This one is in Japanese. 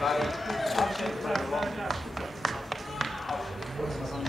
Thank you.